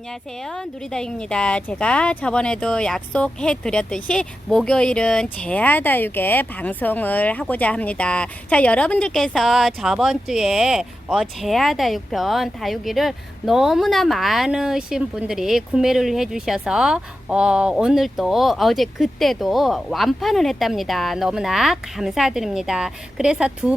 안녕하세요. 누리다육입니다. 제가 저번에도 약속해 드렸듯이 목요일은 재하다육의 방송을 하고자 합니다. 자, 여러분들께서 저번 주에 어, 재하다육편 다육이를 너무나 많으신 분들이 구매를 해 주셔서 어, 오늘 또 어제 그때도 완판을 했답니다. 너무나 감사드립니다. 그래서 두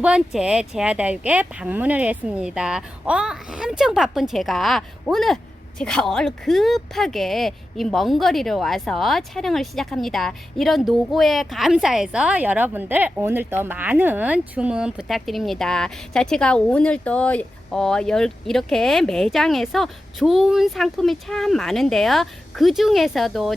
번째 재하다육에 방문을 했습니다. 어, 엄청 바쁜 제가 오늘 제가 얼른 급하게 이 먼 거리를 와서 촬영을 시작합니다. 이런 노고에 감사해서 여러분들 오늘 또 많은 주문 부탁드립니다. 자, 제가 오늘 또 어, 열, 이렇게 매장에서 좋은 상품이 참 많은데요. 그 중에서도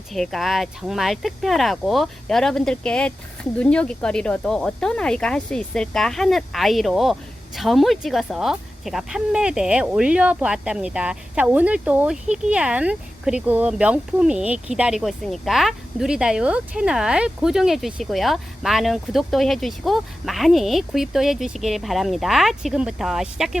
제가 정말 특별하고 여러분들께 참 눈여깃거리로도 어떤 아이가 할 수 있을까 하는 아이로 점을 찍어서 제가 판매대에 올려보았답니다. 자, 오늘 또 희귀한 그리고 명품이 기다리고 있으니까 누리다육 채널 고정해 주시고요. 많은 구독도 해 주시고 많이 구입도 해 주시길 바랍니다. 지금부터 시작해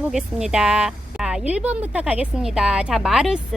보겠습니다. 자, 1번부터 가겠습니다. 자, 마르스.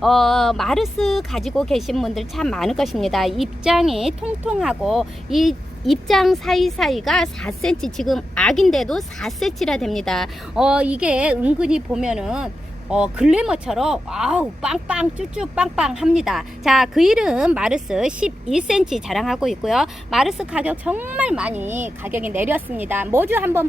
어, 마르스 가지고 계신 분들 참 많을 것입니다. 입장이 통통하고 이 입장 사이사이가 4cm 지금 악인데도 4cm라 됩니다. 어 이게 은근히 보면은 어 글래머처럼 아우 빵빵 쭈쭈 빵빵 합니다. 자 그 이름 마르스 12cm 자랑하고 있고요. 마르스 가격 정말 많이 가격이 내렸습니다. 모주 한번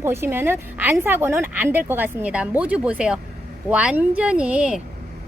보시면은 안 사고는 안 될 것 같습니다. 모주 보세요. 완전히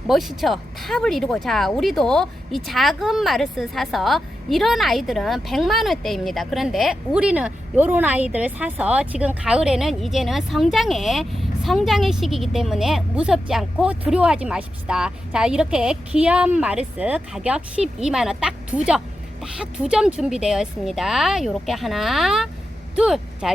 멋있죠? 탑을 이루고 자 우리도 이 작은 마르스 사서 이런 아이들은 100만원대입니다. 그런데 우리는 요런 아이들 사서 지금 가을에는 이제는 성장의 성장의 시기이기 때문에 무섭지 않고 두려워하지 마십시다. 자 이렇게 귀한 마르스 가격 12만원 딱 두점 딱 두 점 준비되어 있습니다. 요렇게 하나 둘. 자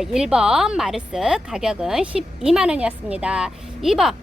1번 마르스 가격은 12만원이었습니다. 2번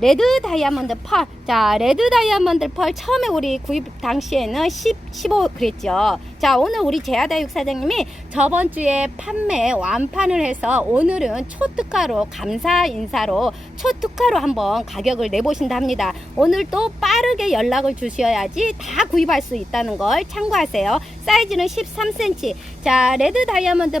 레드 다이아몬드 펄. 자, 레드 다이아몬드 펄 처음에 우리 구입 당시에는 10, 15 그랬죠. 자, 오늘 우리 제아다육 사장님이 저번 주에 판매 완판을 해서 오늘은 초특가로 감사 인사로 초특가로 한번 가격을 내보신다 합니다. 오늘 또 빠르게 연락을 주셔야지 다 구입할 수 있다는 걸 참고하세요. 사이즈는 13cm. 자, 레드 다이아몬드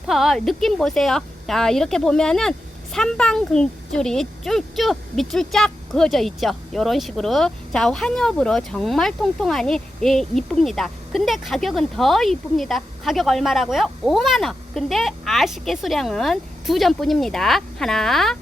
펄 느낌 보세요. 자, 이렇게 보면은 삼방 금줄이 쭈쭈 밑줄 쫙 그어져 있죠. 요런 식으로. 자, 환엽으로 정말 통통하니 예, 이쁩니다. 근데 가격은 더 이쁩니다. 가격 얼마라고요? 5만원. 근데 아쉽게 수량은 두 점뿐입니다. 하나,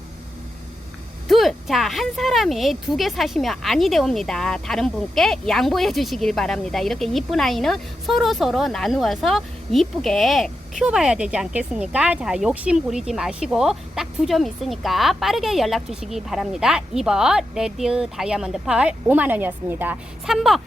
둘. 자, 한 사람이 두 개 사시면 아니 되옵니다. 다른 분께 양보해 주시길 바랍니다. 이렇게 이쁜 아이는 서로 서로 나누어서 이쁘게 키워봐야 되지 않겠습니까? 자, 욕심 부리지 마시고 딱 두 점 있으니까 빠르게 연락 주시기 바랍니다. 2번 레드 다이아몬드 펄 5만 원이었습니다. 3번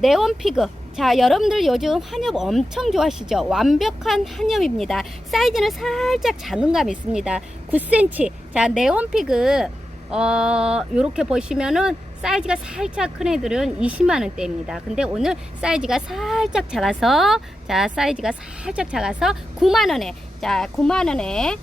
네온 피그 자 여러분들 요즘 한엽 엄청 좋아하시죠 완벽한 한엽입니다 사이즈는 살짝 작은 감 있습니다 9cm 자 네온 피그 어 요렇게 보시면은 사이즈가 살짝 큰 애들은 20만원대입니다 근데 오늘 사이즈가 살짝 작아서 자 사이즈가 살짝 작아서 9만원에 자 9만원에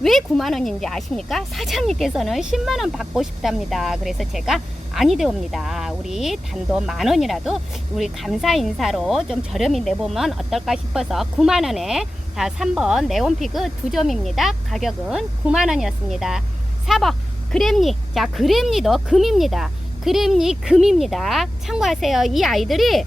왜 9만원인지 아십니까? 사장님께서는 10만원 받고 싶답니다. 그래서 제가 아니 되옵니다. 우리 단돈 만원이라도 우리 감사 인사로 좀 저렴히 내보면 어떨까 싶어서 9만원에 자 3번 네온피그 두 점입니다. 가격은 9만원이었습니다. 4번 그램니 자 그램니도 금입니다. 그램니 금입니다. 참고하세요. 이 아이들이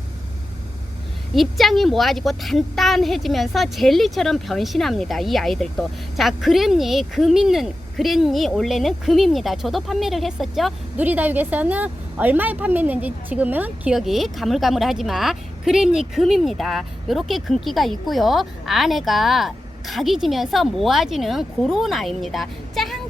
입장이 모아지고 단단해지면서 젤리처럼 변신합니다. 이 아이들도. 자, 그램니, 금 있는, 그램니 원래는 금입니다. 저도 판매를 했었죠. 누리다육에서는 얼마에 판매했는지 지금은 기억이 가물가물하지만 그램니 금입니다. 이렇게 금기가 있고요. 안에가 각이 지면서 모아지는 그런 아이입니다.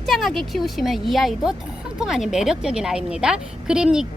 짱짱하게 키우시면 이 아이도 통통하니 매력적인 아이입니다. 그램니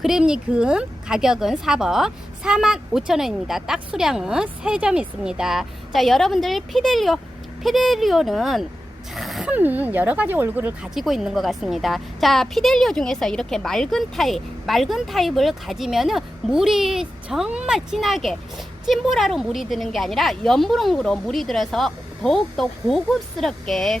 그램니 금 가격은 4번 45,000원입니다. 딱 수량은 3점 있습니다. 자, 여러분들 피델리오 피델리오는 참 여러 가지 얼굴을 가지고 있는 것 같습니다. 자, 피델리오 중에서 이렇게 맑은 타입, 맑은 타입을 가지면은 물이 정말 진하게 찐보라로 물이 드는 게 아니라 연분홍으로 물이 들어서 더욱더 고급스럽게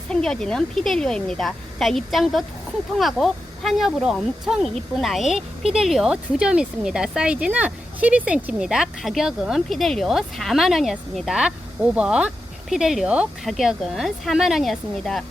생겨지는 피델리오입니다. 자, 입장도 통통하고 환엽으로 엄청 이쁜 아이 피델리오 두 점 있습니다. 사이즈는 12cm입니다. 가격은 피델리오 4만원이었습니다. 5번 피델리오 가격은 4만원이었습니다.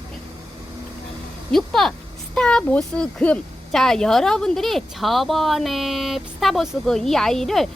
6번 스타보스 금. 자, 여러분들이 저번에 스타보스 그 이 아이를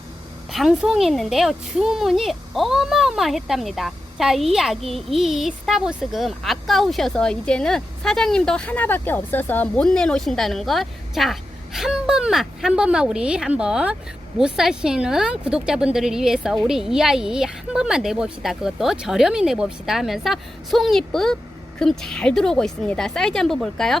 방송했는데요. 주문이 어마어마했답니다. 자, 이 아기, 이 스타보스 금 아까우셔서 이제는 사장님도 하나밖에 없어서 못 내놓으신다는 걸. 자, 한 번만, 한 번만 우리 한번 못 사시는 구독자분들을 위해서 우리 이 아이 한 번만 내봅시다. 그것도 저렴히 내봅시다 하면서 송이ปึ๊ 금잘 들어오고 있습니다. 사이즈 한번 볼까요?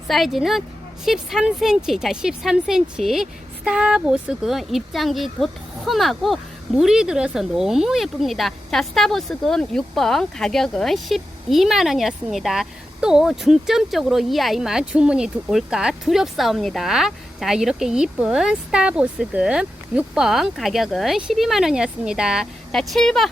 사이즈는 13cm. 자, 13cm. 스타보스금 입장지 도톰하고 물이 들어서 너무 예쁩니다. 자, 스타보스금 6번 가격은 12만 원이었습니다. 또 중점적으로 이 아이만 주문이 두- 올까 두렵사옵니다. 자, 이렇게 이쁜 스타보스금 6번 가격은 12만 원이었습니다. 자, 7번.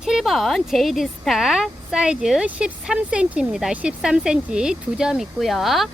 7번 제이드 스타 사이즈 13cm입니다. 13cm 두 점 있고요.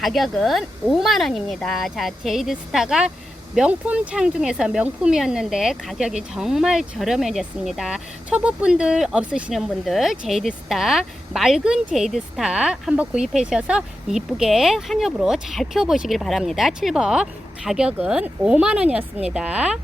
가격은 5만 원입니다. 자, 제이드 스타가 명품 창 중에서 명품이었는데 가격이 정말 저렴해졌습니다. 초보분들 없으시는 분들 제이드 스타 맑은 제이드 스타 한번 구입하셔서 이쁘게 한엽으로 잘 키워보시길 바랍니다. 7번 가격은 5만 원이었습니다.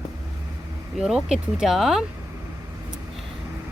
요렇게 두 점.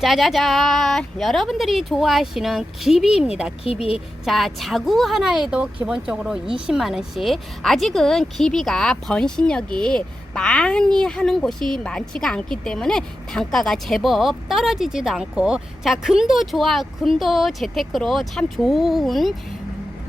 짜자잔. 여러분들이 좋아하시는 기비입니다 기비. 자 자구 하나에도 기본적으로 20만원씩. 아직은 기비가 번신력이 많이 하는 곳이 많지가 않기 때문에 단가가 제법 떨어지지도 않고 자 금도 좋아 금도 재테크로 참 좋은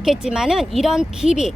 겠지만은 이런 기비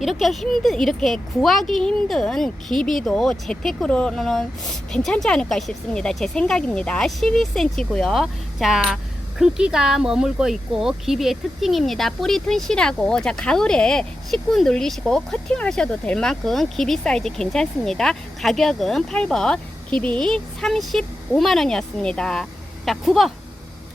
이렇게 힘든 이렇게 구하기 힘든 기비도 재테크로는 괜찮지 않을까 싶습니다. 제 생각입니다. 12cm고요. 자, 금기가 머물고 있고 기비의 특징입니다. 뿌리 튼실하고 자 가을에 식구 늘리시고 커팅하셔도 될 만큼 기비 사이즈 괜찮습니다. 가격은 8번 기비 35만 원이었습니다. 자 9번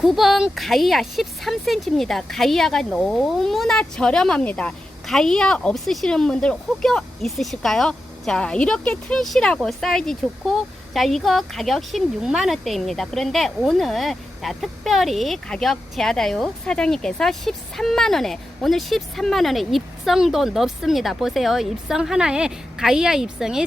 9번 가이아 13cm입니다. 가이아가 너무나 저렴합니다. 가이아 없으시는 분들 혹여 있으실까요? 자, 이렇게 튼실하고 사이즈 좋고 자, 이거 가격 16만 원대입니다. 그런데 오늘 자, 특별히 가격 제하다육 사장님께서 13만 원에 오늘 13만 원에 입성도 넓습니다. 보세요. 입성 하나에 가이아 입성이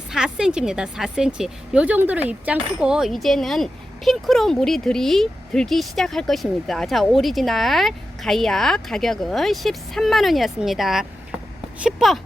4cm입니다. 4cm. 요 정도로 입장 크고 이제는 핑크로 물이 들이 들기 시작할 것입니다. 자, 오리지널 가이아 가격은 13만 원이었습니다. 10번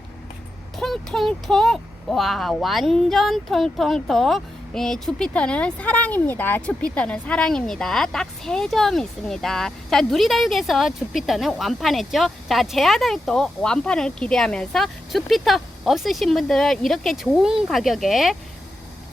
통통통 와 완전 통통통 예, 주피터는 사랑입니다. 주피터는 사랑입니다. 딱 세 점 있습니다. 자 누리다육에서 주피터는 완판했죠. 자 제아다육도 완판을 기대하면서 주피터 없으신 분들 이렇게 좋은 가격에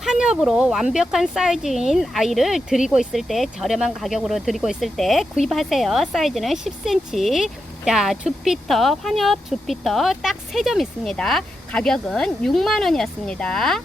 환엽으로 완벽한 사이즈인 아이를 드리고 있을 때 저렴한 가격으로 드리고 있을 때 구입하세요. 사이즈는 10cm. 자, 주피터, 환엽 주피터 딱세점 있습니다. 가격은 6만 원이었습니다.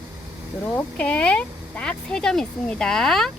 이렇게 딱세점 있습니다.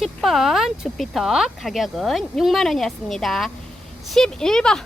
10번 주피터 가격은 6만 원이었습니다. 11번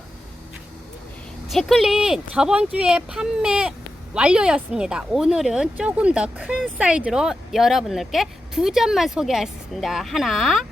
제클린 저번 주에 판매 완료였습니다. 오늘은 조금 더 큰 사이즈로 여러분들께 두 점만 소개하겠습니다. 하나,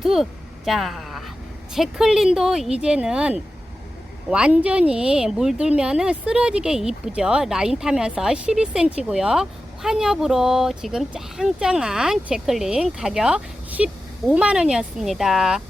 둘. 자, 제클린도 이제는 완전히 물들면은 쓰러지게 이쁘죠. 라인 타면서 12cm고요. 환엽으로 지금 짱짱한 제클린 가격 15만 원이었습니다.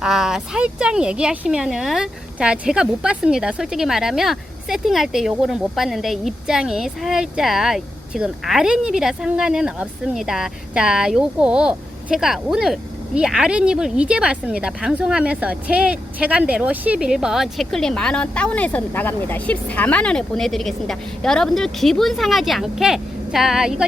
아, 살짝 얘기하시면은, 자, 제가 못 봤습니다. 솔직히 말하면, 세팅할 때 요거를 못 봤는데, 입장이 살짝, 지금 아랫입이라 상관은 없습니다. 자, 요거, 제가 오늘 이 아랫입을 이제 봤습니다. 방송하면서 제 체감대로 11번 체클린 만원 다운해서 나갑니다. 14만원에 보내드리겠습니다. 여러분들 기분 상하지 않게, 자, 이거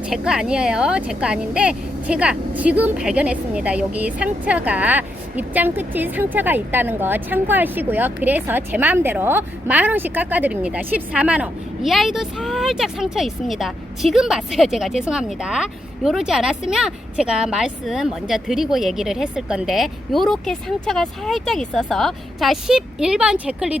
제 거 아니에요. 제 거 아닌데, 제가 지금 발견했습니다. 여기 상처가 입장 끝이 상처가 있다는 거 참고하시고요. 그래서 제 마음대로 만 원씩 깎아드립니다. 14만 원. 이 아이도 살짝 상처 있습니다. 지금 봤어요. 제가 죄송합니다. 요러지 않았으면 제가 말씀 먼저 드리고 얘기를 했을 건데 요렇게 상처가 살짝 있어서 자 11번 제클리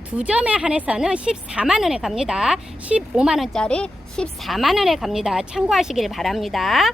두 점에 한해서는 14만 원에 갑니다. 15만 원짜리 14만 원에 갑니다. 참고하시길 바랍니다.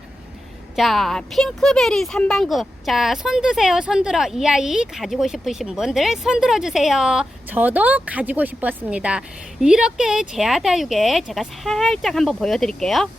자, 핑크베리 3방급. 자, 손 드세요. 손 들어. 이 아이 가지고 싶으신 분들 손 들어 주세요. 저도 가지고 싶었습니다. 이렇게 제아다육에 제가 살짝 한번 보여드릴게요.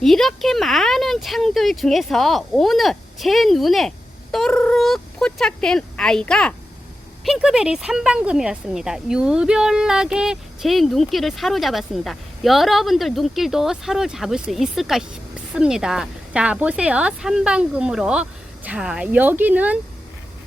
이렇게 많은 창들 중에서 오늘 제 눈에 또르륵 포착된 아이가 핑크베리 3방금이었습니다. 유별나게 제 눈길을 사로잡았습니다. 여러분들 눈길도 사로잡을 수 있을까 싶습니다. 자, 보세요. 3방금으로. 자, 여기는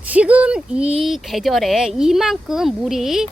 지금 이 계절에 이만큼 물이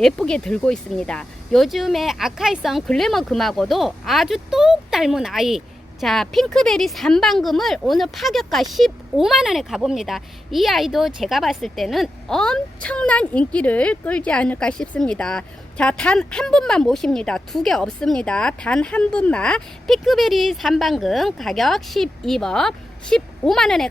예쁘게 들고 있습니다. 요즘에 아카이성 글래머 금하고도 아주 똑 닮은 아이. 자, 핑크베리 3방금을 오늘 파격가 15만원에 가봅니다. 이 아이도 제가 봤을 때는 엄청난 인기를 끌지 않을까 싶습니다. 자, 단 한 분만 모십니다. 두 개 없습니다. 단 한 분만. 핑크베리 3방금 가격 12번, 15만원에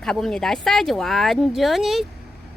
가봅니다. 사이즈 완전히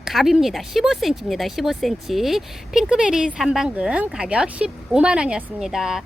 갑입니다. 15cm입니다. 15cm. 핑크베리 3방금 가격 15만원이었습니다.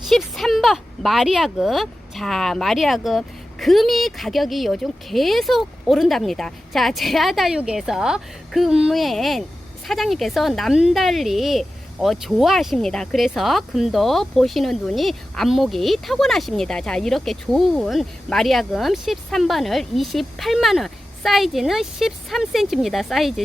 13번 마리아금 자 마리아금 금이 가격이 요즘 계속 오른답니다 자 제아다육에서 금의 사장님께서 남달리 어, 좋아하십니다. 그래서 금도 보시는 눈이 안목이 타고나십니다. 자 이렇게 좋은 마리아금 13번을 28만원 사이즈는 13cm입니다. 사이즈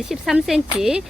13cm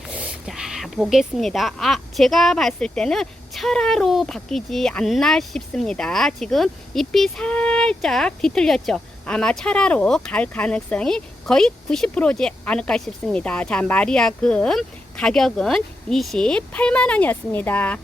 자 보겠습니다. 아 제가 봤을 때는 철화로 바뀌지 않나 싶습니다. 지금 잎이 살짝 뒤틀렸죠? 아마 철화로 갈 가능성이 거의 90%지 않을까 싶습니다. 자 마리아 금 가격은 28만원이었습니다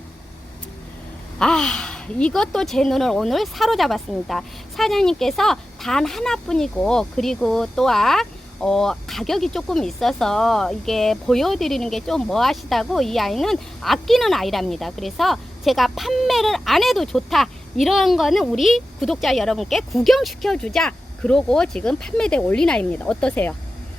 아 이것도 제 눈을 오늘 사로잡았습니다 사장님께서 단 하나뿐이고 그리고 또한 어, 가격이 조금 있어서 이게 보여드리는 게 좀 뭐 하시다고 이 아이는 아끼는 아이랍니다. 그래서 제가 판매를 안 해도 좋다. 이런 거는 우리 구독자 여러분께 구경시켜 주자. 그러고 지금 판매대 올린 아이입니다. 어떠세요?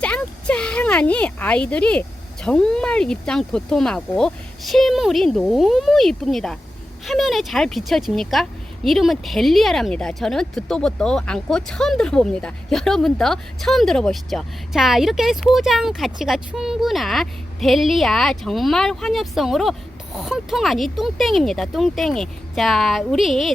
짱짱하니 아이들이 정말 입장 도톰하고 실물이 너무 이쁩니다. 화면에 잘 비춰집니까? 이름은 델리아랍니다. 저는 듣도 보도 않고 처음 들어봅니다. 여러분도 처음 들어보시죠. 자, 이렇게 소장 가치가 충분한 델리아 정말 환엽성으로 통통 하니 뚱땡입니다. 뚱땡이. 자, 우리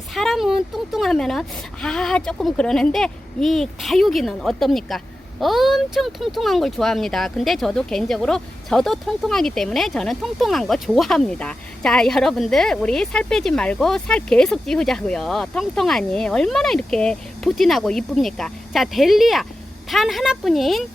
사람은 뚱뚱하면은 아 조금 그러는데 이 다육이는 어떻습니까? 엄청 통통한 걸 좋아합니다. 근데 저도 개인적으로 저도 통통하기 때문에 저는 통통한 거 좋아합니다. 자, 여러분들 우리 살 빼지 말고 살 계속 찌우자고요. 통통하니 얼마나 이렇게 부티나고 이쁩니까? 자, 델리아 단 하나뿐인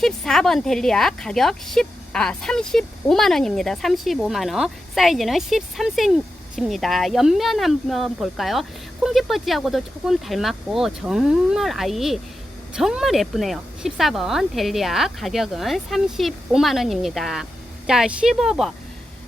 14번 델리아 가격 10 아, 35만 원입니다. 35만 원. 사이즈는 13cm입니다. 옆면 한번 볼까요? 콩쥐버지하고도 조금 닮았고 정말 아이 정말 예쁘네요. 14번 델리아 가격은 35만 원입니다. 자, 15번.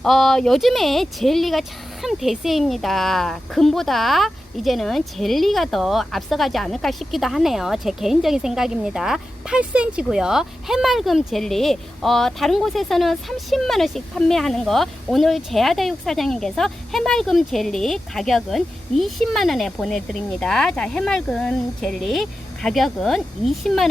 어, 요즘에 젤리가 참 대세입니다. 금보다 이제는 젤리가 더 앞서가지 않을까 싶기도 하네요. 제 개인적인 생각입니다. 8cm고요. 해맑음 젤리 어, 다른 곳에서는 30만 원씩 판매하는 거 오늘 제아다육 사장님께서 해맑음 젤리 가격은 20만 원에 보내드립니다. 자, 해맑음 젤리 가격은 20만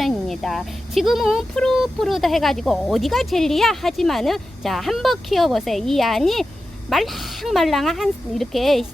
원입니다. 지금은 푸르푸르다 해가지고 어디가 젤리야 하지만은 자 한번 키워보세요. 이 안이 말랑말랑한 한 이렇게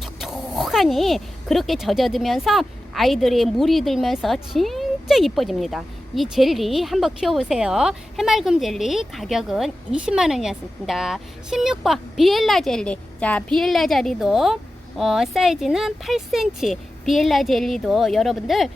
촉촉하니 그렇게 젖어들면서 아이들이 물이 들면서 진짜 이뻐집니다. 이 젤리 한번 키워보세요. 해맑음 젤리 가격은 20만 원이었습니다. 16번 비엘라 젤리. 자 비엘라 젤리도 어, 사이즈는 8cm. 비엘라 젤리도 여러분들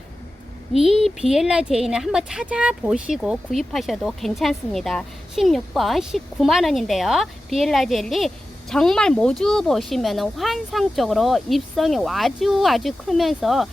이 비엘라 제이는 한번 찾아보시고 구입하셔도 괜찮습니다. 16번 19만 원인데요. 비엘라 젤리 정말 모주 보시면 환상적으로 입성이 아주 아주 크면서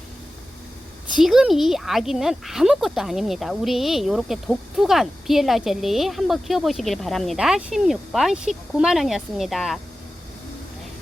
지금 이 아기는 아무것도 아닙니다. 우리 이렇게 독특한 비엘라 젤리 한번 키워보시길 바랍니다. 16번 19만 원이었습니다.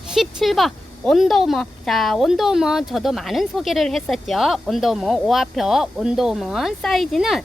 17번 온도우먼 자 온도우먼 저도 많은 소개를 했었죠. 온도우먼 오화표 온도우먼 사이즈는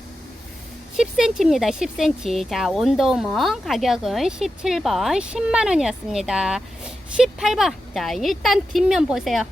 10cm입니다. 10cm. 자, 온도우먼 가격은 17번 10만 원이었습니다. 18번. 자, 일단 뒷면 보세요.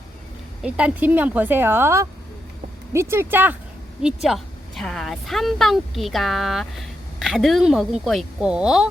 일단 뒷면 보세요. 밑줄 짝 있죠? 자, 삼방기가 가득 머금고 있고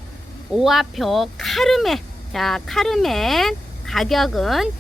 오화표 카르멘. 자, 카르멘 가격은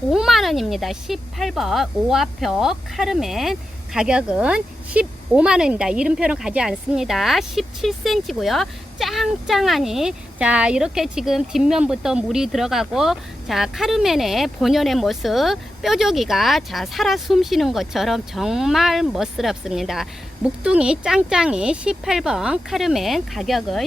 15만 원입니다. 18번 오화표 카르멘 가격은 15만 원입니다. 이름표는 가지 않습니다. 17cm고요. 짱짱하니 자 이렇게 지금 뒷면부터 물이 들어가고 자 카르멘의 본연의 모습 뾰족이가 자 살아 숨쉬는 것처럼 정말 멋스럽습니다. 묵둥이 짱짱이 18번 카르멘 가격은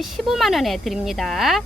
15만 원에 드립니다.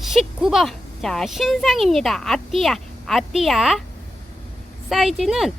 19번 자 신상입니다. 아띠아 아띠아 사이즈는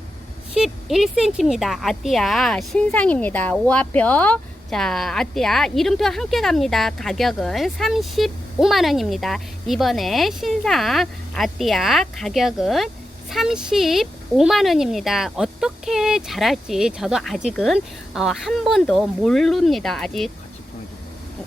11cm입니다. 아띠아 신상입니다. 오화표 자 아띠아 이름표 함께 갑니다. 가격은 35만 원입니다. 이번에 신상 아띠아 가격은 35만 원입니다. 어떻게 자랄지 저도 아직은 어, 한 번도 모릅니다. 아직.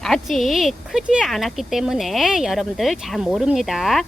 아직 크지 않았기 때문에 여러분들 잘 모릅니다.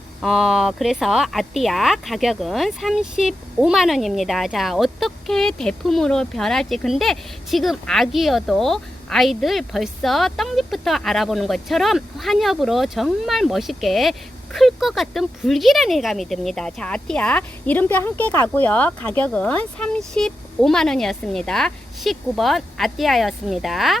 어, 그래서 아띠아 가격은 35만 원입니다. 자, 어떻게 대품으로 변할지. 근데 지금 아기여도 아이들 벌써 떡잎부터 알아보는 것처럼 환엽으로 정말 멋있게 클 것 같은 불길한 예감이 듭니다. 자, 아티아 이름표 함께 가고요. 가격은 35만 원이었습니다. 19번 아띠아였습니다.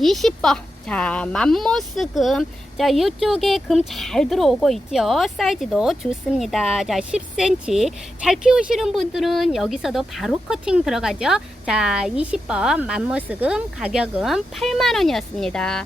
20번. 자, 맘모스금. 자, 이쪽에 금 잘 들어오고 있죠. 사이즈도 좋습니다. 자, 10cm. 잘 키우시는 분들은 여기서도 바로 커팅 들어가죠. 자, 20번 맘모스금 가격은 8만원이었습니다.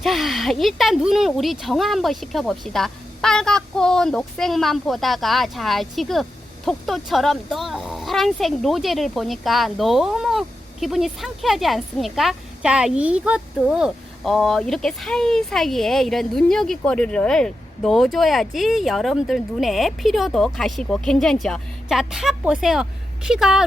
자, 일단 눈을 우리 정화 한번 시켜봅시다. 빨갛고 녹색만 보다가, 자, 지금 독도처럼 노란색 로제를 보니까 너무 기분이 상쾌하지 않습니까? 자, 이것도 어, 이렇게 사이사이에 이런 눈여깃거리를 넣어줘야지 여러분들 눈에 필요도 가시고 괜찮죠? 자, 탑 보세요. 키가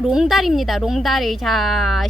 롱다리입니다. 롱다리. 자,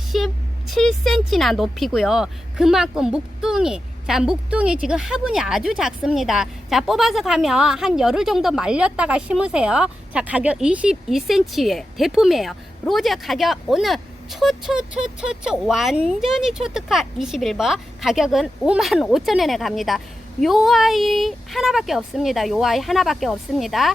17cm나 높이고요. 그만큼 묵둥이. 자, 묵둥이 지금 화분이 아주 작습니다. 자, 뽑아서 가면 한 열흘 정도 말렸다가 심으세요. 자, 가격 22cm에 대품이에요. 로제 가격 오늘 초초초초초 완전히 초특화 21번 가격은 5만 5천 원에 갑니다. 요 아이 하나밖에 없습니다. 요 아이 하나밖에 없습니다.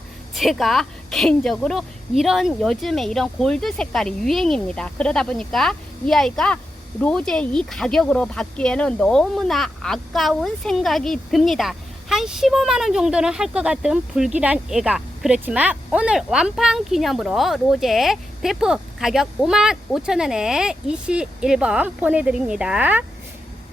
제가 개인적으로 이런 요즘에 이런 골드 색깔이 유행입니다. 그러다 보니까 이 아이가 로제 이 가격으로 받기에는 너무나 아까운 생각이 듭니다. 한 15만 원 정도는 할 것 같은 불길한 애가 그렇지만 오늘 완판 기념으로 로제 대프 가격 5만 5천 원에 21번 보내드립니다.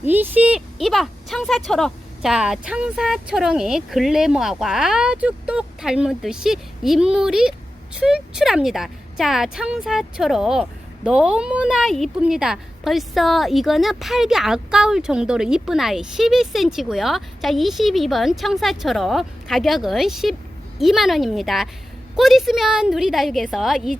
22번 청사초롱 자 청사초롱이 글래머하고 아주 똑 닮은 듯이 인물이 출출합니다. 자 청사초롱 너무나 이쁩니다. 벌써 이거는 팔기 아까울 정도로 이쁜 아이 11cm고요. 자 22번 청사초롱 가격은 12만 원입니다. 곧 있으면 누리다육에서 이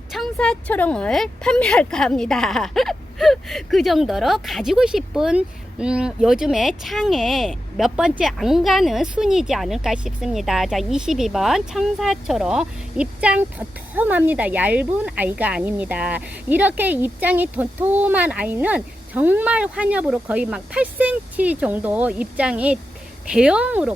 청사초롱을 판매할까 합니다. 그 정도로 가지고 싶은 음, 요즘에 창에 몇 번째 안 가는 순이지 않을까 싶습니다. 자, 22번 청사초롱 입장 도톰합니다. 얇은 아이가 아닙니다. 이렇게 입장이 도톰한 아이는 정말 환엽으로 거의 막 8cm 정도 입장이 대형으로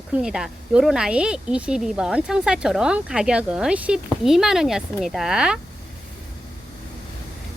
큽니다. 요런 아이 22번 청사초롱 가격은 12만 원이었습니다.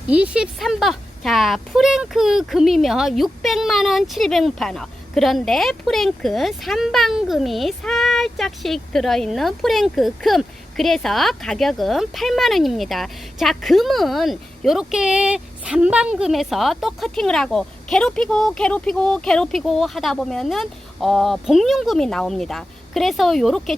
23번. 자, 프랭크 금이면 600만원, 700만원. 그런데 프랭크 삼방금이 살짝씩 들어있는 프랭크 금. 그래서 가격은 8만원입니다. 자, 금은 요렇게 삼방금에서 또 커팅을 하고 괴롭히고 괴롭히고 괴롭히고 하다 보면은 어, 복륜금이 나옵니다. 그래서 요렇게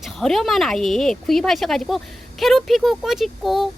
저렴한 아이 구입하셔가지고 괴롭히고 꼬집고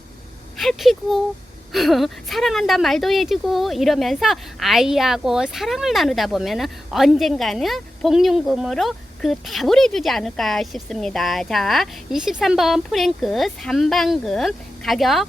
할퀴고 사랑한다 말도 해주고 이러면서 아이하고 사랑을 나누다 보면은 언젠가는 복륜금으로 그 답을 해주지 않을까 싶습니다. 자, 23번 프랭크 3반금 가격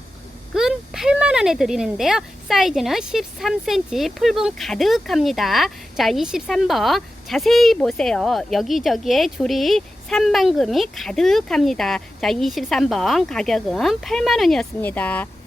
은 8만원에 드리는데요. 사이즈는 13cm 풀분 가득합니다. 자, 23번 자세히 보세요. 여기저기에 줄이 3반금이 가득합니다. 자, 23번 가격은 8만원이었습니다.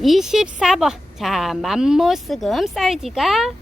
24번. 자, 맘모스금 사이즈가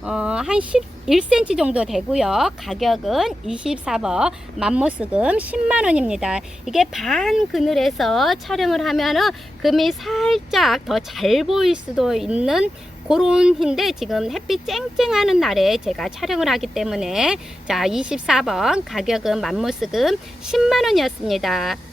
어, 한 11cm 정도 되고요. 가격은 24번 맘모스금 10만원입니다. 이게 반 그늘에서 촬영을 하면은 금이 살짝 더 잘 보일 수도 있는 그런 힌데 지금 햇빛 쨍쨍하는 날에 제가 촬영을 하기 때문에 자 24번 가격은 맘모스금 10만원이었습니다.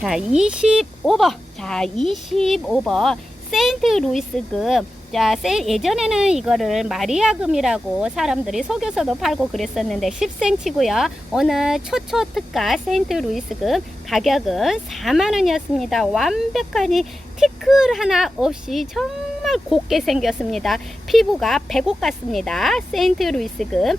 자, 25번. 자, 25번. 세인트 루이스금. 자, 세, 예전에는 이거를 마리아금이라고 사람들이 속여서도 팔고 그랬었는데 10cm고요. 오늘 초초 특가 세인트 루이스금 가격은 4만원이었습니다. 완벽하니 티클 하나 없이 정말 곱게 생겼습니다. 피부가 백옥 같습니다. 세인트 루이스금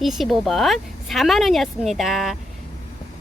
25번 4만원이었습니다.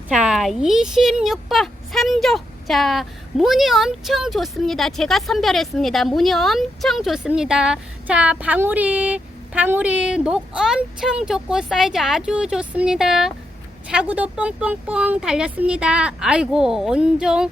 자, 26번 3조. 자, 무늬 엄청 좋습니다. 제가 선별했습니다. 무늬 엄청 좋습니다. 자, 방울이 방울이 녹 엄청 좋고 사이즈 아주 좋습니다. 자구도 뽕뽕뽕 달렸습니다. 아이고, 온종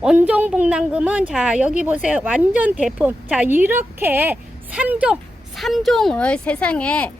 온종 복랑금은 자, 여기 보세요. 완전 대품. 자, 이렇게 3종 3종을 세상에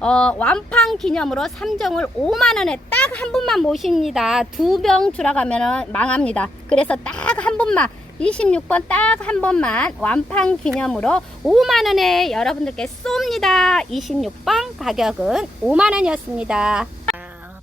어, 완판 기념으로 3종을 5만원에 딱 한 분만 모십니다. 두 병 들어가면 망합니다. 그래서 딱 한 분만, 26번 딱 한 번만 완판 기념으로 5만원에 여러분들께 쏩니다. 26번 가격은 5만원이었습니다.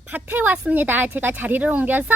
밭에 왔습니다. 제가 자리를 옮겨서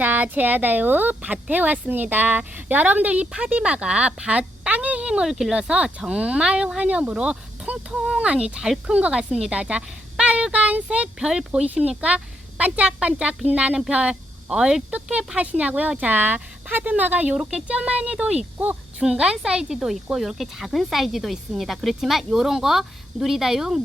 자 제아다요 밭에 왔습니다. 여러분들 이 파디마가 밭 땅의 힘을 길러서 정말 환엽으로 통통하니 잘 큰 것 같습니다. 자 빨간색 별 보이십니까? 반짝반짝 빛나는 별 어떻게 파시냐고요? 자 파드마가 요렇게 쩌마니도 있고 중간 사이즈도 있고 요렇게 작은 사이즈도 있습니다. 그렇지만 요런 거 누리다육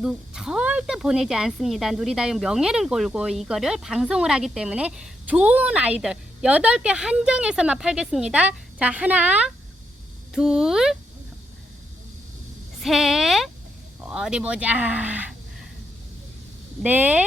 누, 절대 보내지 않습니다. 누리다육 명예를 걸고 이거를 방송을 하기 때문에 좋은 아이들 8개 한정해서만 팔겠습니다. 자 하나 둘셋 어디 보자 넷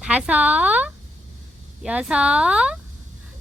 다섯 여섯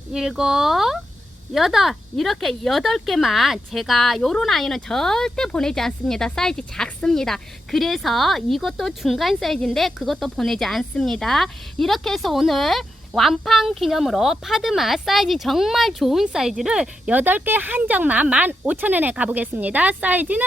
일곱 여덟 이렇게 여덟 개만 제가 요런 아이는 절대 보내지 않습니다. 사이즈 작습니다. 그래서 이것도 중간 사이즈인데 그것도 보내지 않습니다. 이렇게 해서 오늘 완판 기념으로 파드마 사이즈 정말 좋은 사이즈를 8개 한정만 15,000원에 가보겠습니다. 사이즈는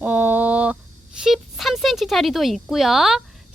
어 13cm 짜리도 있고요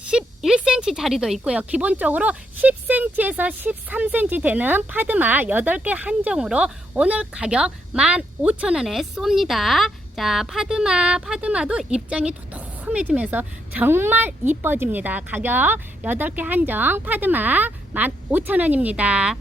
11cm 짜리도 있고요. 기본적으로 10cm에서 13cm 되는 파드마 8개 한정으로 오늘 가격 15,000원에 쏩니다. 자, 파드마, 파드마도 입장이 도톰해지면서 정말 이뻐집니다. 가격 8개 한정 파드마 15,000원입니다.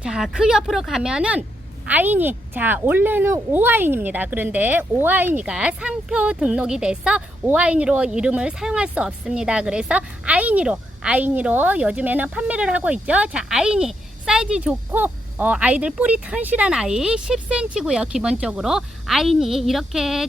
자, 그 옆으로 가면은 아이니. 자, 원래는 오아인입니다. 그런데 오아인이가 상표 등록이 돼서 오아인으로 이름을 사용할 수 없습니다. 그래서 아이니로, 아이니로 요즘에는 판매를 하고 있죠. 자, 아이니. 사이즈 좋고, 어, 아이들 뿌리 튼실한 아이 10cm고요. 기본적으로 아이니 이렇게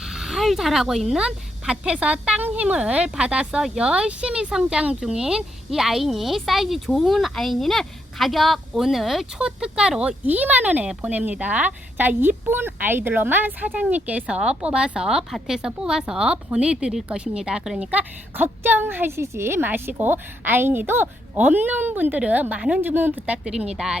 잘 자라고 있는 밭에서 땅 힘을 받아서 열심히 성장 중인 이 아이니 사이즈 좋은 아이니는 가격 오늘 초특가로 2만원에 보냅니다. 자, 이쁜 아이들로만 사장님께서 뽑아서 밭에서 뽑아서 보내드릴 것입니다. 그러니까 걱정하시지 마시고 아이니도 없는 분들은 만원 주문 부탁드립니다.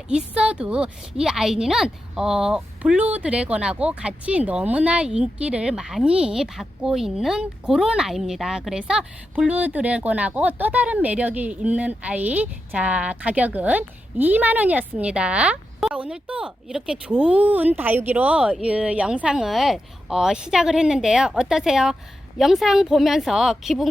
있어도 이 아이니는 어, 블루 드래곤하고 같이 너무나 인기를 많이 받고 있는 그런 아이입니다. 그래서 블루 드래곤하고 또 다른 매력이 있는 아이. 자, 가격은 2만 원이었습니다. 오늘 또 이렇게 좋은 다육이로 이 영상을 어, 시작을 했는데요. 어떠세요? 영상 보면서 기분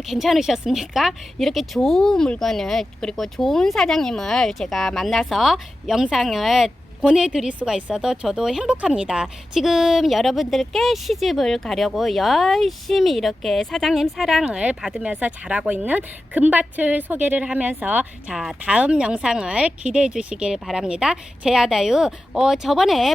괜찮으셨습니까? 이렇게 좋은 물건을 그리고 좋은 사장님을 제가 만나서 영상을 보내드릴 수가 있어도 저도 행복합니다. 지금 여러분들께 시집을 가려고 열심히 이렇게 사장님 사랑을 받으면서 잘하고 있는 금밭을 소개를 하면서 자 다음 영상을 기대해 주시길 바랍니다. 제아다유 어, 저번에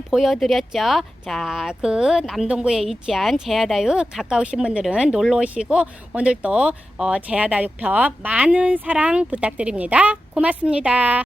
보여드렸죠. 자 그 남동구에 위치한 제아다유 가까우신 분들은 놀러 오시고 오늘 또 어, 제아다유 편 많은 사랑 부탁드립니다. 고맙습니다.